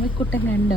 ടോമിക്കുട്ടൻ കണ്ടോ?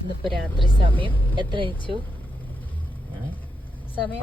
ഇന്നിപ്പോ രാത്രി സമയം. എത്ര അയച്ചു സമയം?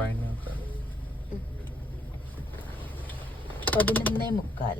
പതിനൊന്നേ. മുക്കാൽ.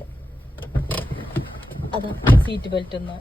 അതാ സീറ്റ് ബെൽറ്റ് ഒന്ന്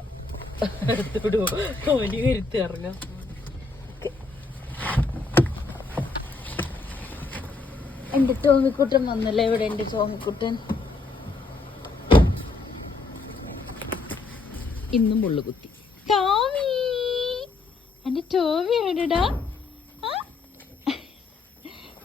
എടുത്തുവിടുവോ ടോലി കരുത്ത് ഇറങ്ങാം. എന്റെ ടോമിക്കുട്ടൻ വന്നല്ലേ ഇവിടെ എന്റെ തോമിക്കുട്ടൻ ഇന്നും മുള്ളു കുത്തി ടോമി എന്റെ ടോമി എവിടെടാ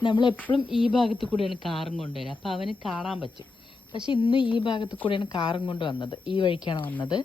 നമ്മളെപ്പോഴും ഈ ഭാഗത്ത് കൂടെയാണ് കാറും കൊണ്ടുവരിക. അപ്പം അവന് കാണാൻ പറ്റും. പക്ഷെ ഇന്ന് ഈ ഭാഗത്ത് കൂടെയാണ് കാറും കൊണ്ട് വന്നത്. ഈ വഴിക്കാണ് വന്നത്.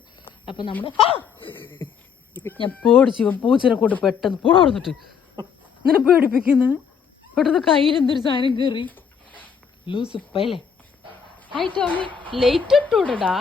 അപ്പം നമ്മൾ ഞാൻ പേടിച്ചു. ഇവൻ പൂച്ചനെ കൊണ്ട് പെട്ടെന്ന് പൂട കൊടുത്തിട്ട് ഇങ്ങനെ പേടിപ്പിക്കുന്നു. പെട്ടെന്ന് കയ്യിൽ എന്തൊരു സാധനം കയറി ലൂസ് ഉപ്പല്ലേ ഹായ് ടോമി. ലേറ്റ് ഇട്ടൂടടാ.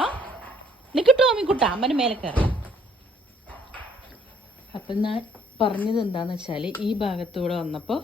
നിക്ക് ടോമി കുട്ടാ അമ്മന് മേലെ കയറി അപ്പം ഞാൻ പറഞ്ഞത് എന്താന്ന് വെച്ചാൽ ഈ ഭാഗത്തൂടെ വന്നപ്പോൾ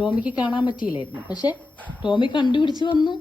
ടോമിക്ക് കാണാൻ പറ്റിയില്ലായിരുന്നു. പക്ഷെ ടോമി കണ്ടുപിടിച്ച് വന്നു.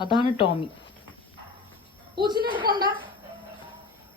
അതാണ് ടോമി. പൂച്ചിനെ എടുക്കണ്ട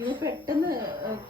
ഇത് പെട്ടെന്ന്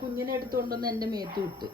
കുഞ്ഞിനെ എടുത്തുകൊണ്ടുവന്ന് എന്റെ മേത്ത് വിട്ട്.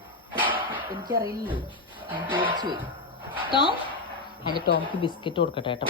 എനിക്കറിയില്ലല്ലോ. ഞാൻ ടോം? ടോമിക്ക് ബിസ്ക്കറ്റ് കൊടുക്കട്ടെ കേട്ടോ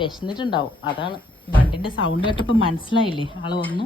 വിശന്നിട്ടുണ്ടാവും. അതാണ് വണ്ടിന്റെ സൗണ്ട് കേട്ടപ്പോ മനസ്സിലായില്ലേ? ആൾ വന്നു.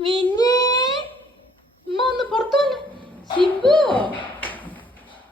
വിഞ്ഞേ ഉമ്മ ഒന്ന് പുറത്തു വന്ന് ശിബു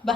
ബാ.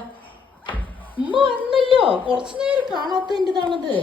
ഉമ്മ വന്നല്ലോ. കുറച്ചു നേരം കാണാത്തതിന്റെതാണത്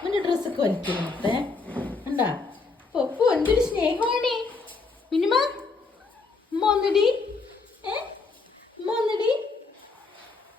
അവന്റെ ഡ്രസ്സൊക്കെ വലിക്കുന്നു മൊത്തേ ഉണ്ടാ പപ്പു എന്റെ ഒരു സ്നേഹമാണേ. മിനിമ ഉമ്മ വന്നിടി. ഏ? ഉമ്മ വന്നിടി.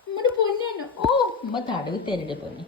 ഉമ്മയുടെ പൊന്നാണ് ഓ ഉമ്മ തടവി തരട്ടെ പൊന്നി.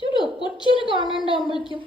ചൂടോ കുറച്ചേരം കാണാണ്ടാവുമ്പോഴേക്കും.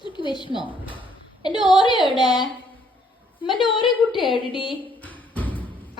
എനിക്ക് വിഷമോ. എന്റെ ഓരോ എവിടെ? ഉമ്മന്റെ ഓരോ കുട്ടി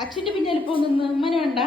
അച്ഛന്റെ പിന്നാലെ പോകുന്നു ഉമ്മനെ വേണ്ട.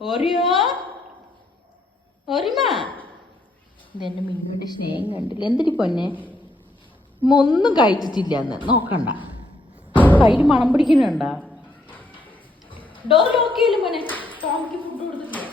ഓറിയോ? ഓറിമ ഇതെന്റെ മിന്നുവിന്റെ സ്നേഹം കണ്ടില്ല? എന്തിരി പൊന്നെ? ഉമ്മ ഒന്നും കഴിച്ചിട്ടില്ല എന്ന്. നോക്കണ്ട. കയ്യിൽ മണം പിടിക്കുന്നുണ്ടോ? ഡോർ ലോക്ക് ചെയ്യലും മോനെ? ടോമിക്ക് ഫുഡ് കൊടുത്തിട്ടില്ല?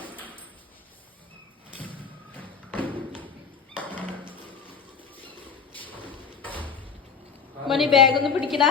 മോനെ ബാഗ് ഒന്ന് പിടിക്കടാ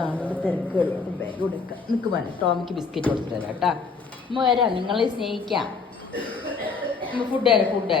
ആളുടെ തിരക്കുകൾ ബാഗ് കൊടുക്കാം. നിൽക്ക് മോനെ ടോമിക്ക് ബിസ്ക്കറ്റ് കൊടുത്തിട്ട് തരാം കേട്ടാ. വരാം നിങ്ങളെ സ്നേഹിക്കാം. ഫുഡ് ഫുഡ്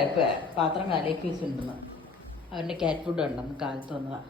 പാത്രം കാലേക്ക് ഉണ്ടെന്ന്. അവന്റെ കാറ്റ് ഫുഡ് ഉണ്ടെന്ന് കാലത്ത് വന്നതാ.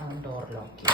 അവൻ ഡോർ ലോക്ക്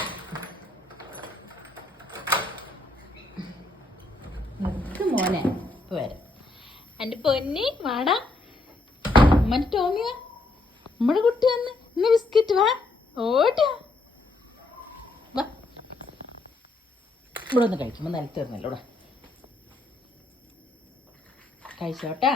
മോനെ ഇപ്പം വരാം. എന്റെ പൊന്നി വാടാ. ടോമിയാ. നമ്മുടെ കുട്ടി വന്ന് ഇന്ന് ബിസ്ക്കറ്റ് വാ ഓട്ടോ വാ. ഇവിടെ ഒന്ന് കഴിക്കുമ്പോൾ നിലത്ത് തരുന്നല്ലോ ഇവിടെ. കഴിച്ചോട്ടാ.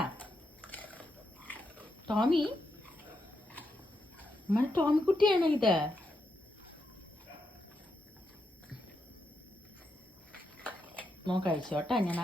ടോമി നമ്മുടെ ടോമി കുട്ടിയാണോ ഇത്? നോ കഴിച്ചോട്ടാ ഞാൻ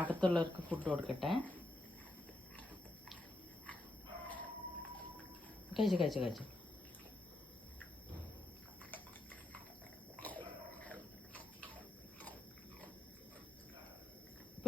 അകത്തുള്ളവർക്ക് ഫുഡ് കൊടുക്കട്ടെ. കഴിച്ചു കഴിച്ചു കഴിച്ചു.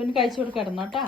ഇനി കഴിച്ചു കൊടുത്ത് കിടന്നോട്ടാ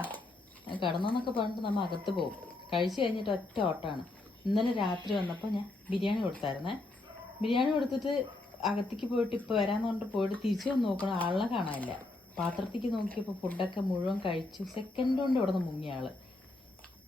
കിടന്നെന്നൊക്കെ പറഞ്ഞിട്ട് നമ്മൾ അകത്ത് പോകും കഴിച്ചു കഴിഞ്ഞിട്ട് ഒറ്റ ഓട്ടാണ്. ഇന്നലെ രാത്രി വന്നപ്പോൾ ഞാൻ ബിരിയാണി കൊടുത്തായിരുന്നേ. ബിരിയാണി കൊടുത്തിട്ട് അകത്തേക്ക് പോയിട്ട് ഇപ്പോൾ വരാന്ന് പറഞ്ഞിട്ട് പോയിട്ട് തിരിച്ചു വന്ന് നോക്കണം. ആളെ കാണാനില്ല. പാത്രത്തേക്ക് നോക്കിയപ്പോൾ ഫുഡൊക്കെ മുഴുവൻ കഴിച്ചു. സെക്കൻഡ് കൊണ്ട് ഇവിടെ നിന്ന് മുങ്ങിയ ആൾ.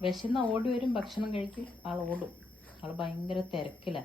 വിശന്ന ഓടി വരും ഭക്ഷണം കഴിക്കും. ആൾ ഓടും. ആൾ ഭയങ്കര തിരക്കില്ല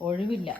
ഒഴിവില്ല.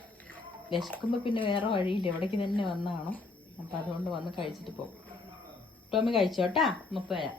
വിശക്കുമ്പോൾ പിന്നെ വേറെ വഴിയില്ല. ഇവിടേക്ക് തന്നെ വന്നാണോ. അപ്പം അതുകൊണ്ട് വന്ന് കഴിച്ചിട്ട് പോകും. ടോമി കഴിച്ചോട്ടാ മുപ്പത് വരാം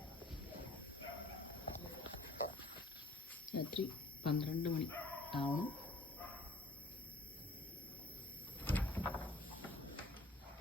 രാത്രി പന്ത്രണ്ട് മണി ആവണം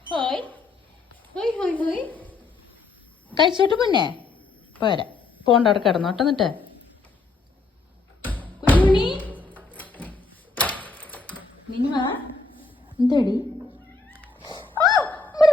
ഹോയ്. ഹോയ് ഹോയ് ഹോയ്. കഴിച്ചോട്ട് പിന്നെ? പോരാ പോണ്ട അവിടെ കിടന്നോട്ടെ എന്നിട്ട് കുഞ്ഞുമണി നിങ്ങ എന്താടി? ആ ഒരു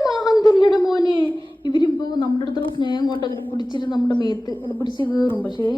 നമ്മുടെ അടുത്തുള്ള സ്നേഹം കൊണ്ട് അങ്ങനെ പിടിച്ചിട്ട് നമ്മുടെ മേത്ത് പിടിച്ച് കയറും പക്ഷേ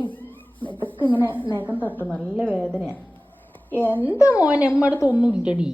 ഇതൊക്കെ ഇങ്ങനെ നേക്കം തട്ടും. നല്ല വേദനയാ. എന്താ മോനെ? അമ്മ അടുത്തൊന്നും ഇല്ലടി.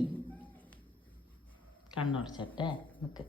കണ്ണടച്ചട്ടെ? നിക്ക്.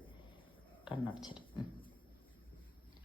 കണ്ണടച്ചിട്ട്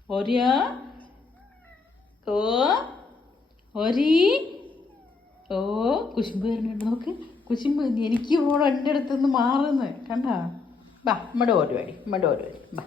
ഒരു ഓ? ഒരീ ഓ കുശുമ്പ് വരുന്നുണ്ട്. നോക്ക് കുശുമ്പ് എനിക്ക് ഓടോ എന്റെ അടുത്തുനിന്ന് മാറുന്നു കണ്ടാ? ബാ ഇമ്മടെ ഓടി വാടി ഇമ്മടെ ഓടി വാടി ബാ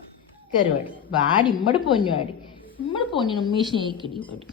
കയറി വാടി. ഇമ്മടെ പോഞ്ഞു വാടി. ഇമ്മടെ പോഞ്ഞു ഉമ്മേഷിനെ കിടി വാടി.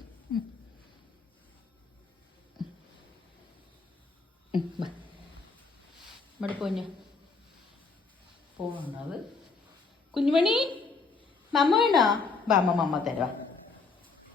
ഇമ്മടെ പോഞ്ഞു. പോകുന്നത് കുഞ്ഞുമണി മമ്മ വേണ്ടോ? ബാ അമ്മ മമ്മ തരാ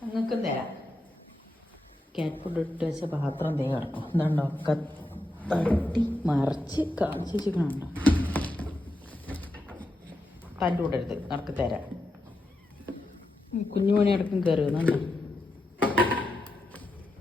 നിങ്ങൾക്കും തരാം. ക്യാറ്റ് ഫുഡ് ഇട്ട് വെച്ച പാത്രം തേ കിടക്കും. എന്താണ്ടോ ഒക്കെ തട്ടി മറിച്ച് കാണിച്ച് വെച്ചിട്ടുണ്ടോ തന്റെ കൂടരുത് നടക്ക് തരാം. കുഞ്ഞു കുഞ്ഞുമണി അടക്കം കയറുക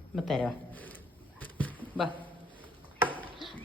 അമ്മ തരാ ബാ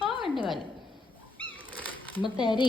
ആ എന്റെ കാൽ അമ്മ തരേ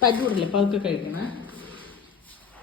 പറ്റൂടില്ല പതുക്കെ കഴിക്കണേ?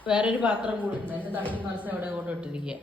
വേറൊരു പാത്രം കൂടുണ്ട് എന്റെ തട്ടി മറിച്ച് അവിടെ കൊണ്ട് ഇട്ടിരിക്കുക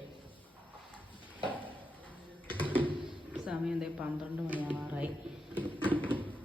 സമയം എന്തേ പന്ത്രണ്ട് മണിയാവാറായി.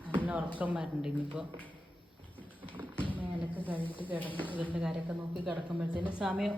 നല്ല ഉറക്കം വരണ്ട് ഇനിയിപ്പോൾ മേലൊക്കെ കഴിഞ്ഞിട്ട് കിടന്ന് ഇതിന്റെ കാര്യമൊക്കെ നോക്കി കിടക്കുമ്പോഴത്തേന് സമയം.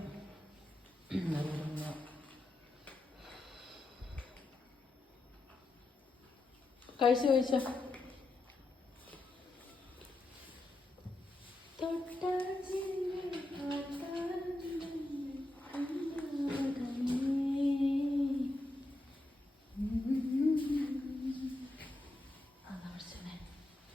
കഴിച്ചു കഴിച്ചോ? ഞാൻ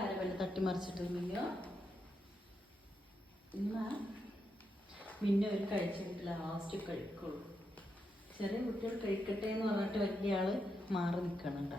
ഇത് തട്ടി തട്ടിമറിച്ചിട്ട് മിന്നോ ഇന്ന മിന്ന ഒരു കഴിച്ചിട്ട് ലാസ്റ്റ് കഴിക്കുള്ളൂ. ചെറിയ കുട്ടികൾ കഴിക്കട്ടെ എന്ന് പറഞ്ഞിട്ട് വലിയ ആൾ മാറി നിൽക്കണുണ്ട്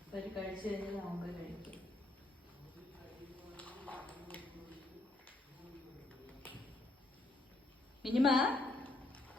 അപ്പൊ ഒരു കഴിച്ചു കഴിഞ്ഞാൽ നമുക്ക് കഴിക്കും. മിനിമ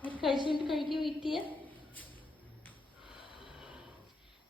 ഒരു കഴിച്ചു കഴിക്കും വീട്ടിയ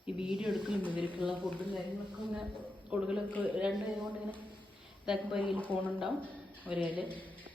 ഈ വീഡിയോ എടുക്കലും ഇവർക്കുള്ള ഫുഡും കാര്യങ്ങളൊക്കെ ഇങ്ങനെ കൊടുക്കലൊക്കെ രണ്ട് കൈ കൊണ്ട് ഇങ്ങനെ ഇതാക്കുമ്പോൾ കയ്യിൽ ഫോണുണ്ടാവും ഒരു കയ്യിൽ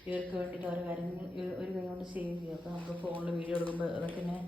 ഇവർക്ക് വേണ്ടിയിട്ട് ഓരോ കാര്യങ്ങൾ ഒരു കൈ കൊണ്ട് സേവ് ചെയ്യും. അപ്പോൾ നമുക്ക് ഫോണിൽ വീഡിയോ എടുക്കുമ്പോൾ അതൊക്കെ ഇങ്ങനെ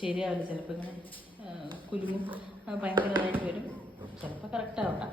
ശരിയാവില്ല. ചിലപ്പോൾ ഇങ്ങനെ കുരുങ്ങും ഭയങ്കരമായിട്ട് വരും. ചിലപ്പോൾ കറക്റ്റ് ആവണ്ട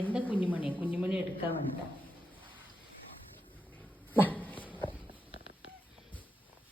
എന്താ കുഞ്ഞുമണി? കുഞ്ഞുമണി എടുക്കാൻ വേണ്ടിയിട്ടാണ്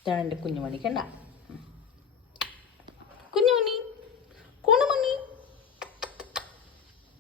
ഇതാണ് എന്റെ കുഞ്ഞുമണി. കണ്ട കുഞ്ഞുമണി കുണുമണി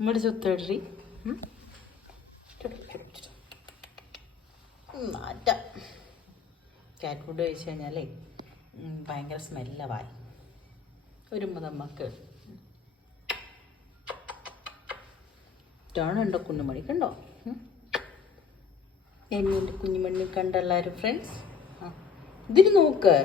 നമ്മുടെ ചുത്തടി മാറ്റാം. കാറ്റ് ഫുഡ് കഴിച്ചു കഴിഞ്ഞാലേ ഭയങ്കര സ്മെല്ല വായി. ഒരു നമുക്ക് ഇതാണുണ്ടോ കുഞ്ഞുമണി കണ്ടോ. എന്നെ എന്റെ കുഞ്ഞുമണി കണ്ട എല്ലാവരും ഫ്രണ്ട്സ് ഇതിന് നോക്ക്.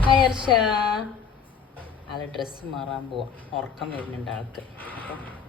ഹായ് ഹർഷ. ആളെ ഡ്രസ്സ് മാറാൻ പോവാം. ഉറക്കം വരുന്നുണ്ട് ആൾക്ക്. അപ്പം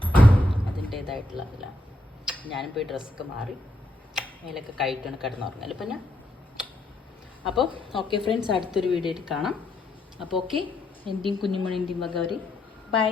അതിന്റേതായിട്ടുള്ള അതിലാണ് ഞാനും പോയി ഡ്രസ്സൊക്കെ മാറി മേലൊക്കെ കഴിക്കണം കിടന്നുറങ്ങൽ ഇപ്പം ഞാൻ. അപ്പോൾ ഓക്കെ ഫ്രണ്ട്സ് അടുത്തൊരു വീഡിയോയിൽ കാണാം. അപ്പോൾ ഓക്കെ എന്റെയും കുഞ്ഞുമണിന്റെയും വക ഒരു bye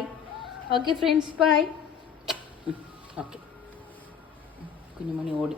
okay friends bye okay കുഞ്ഞുമണി ഓടി.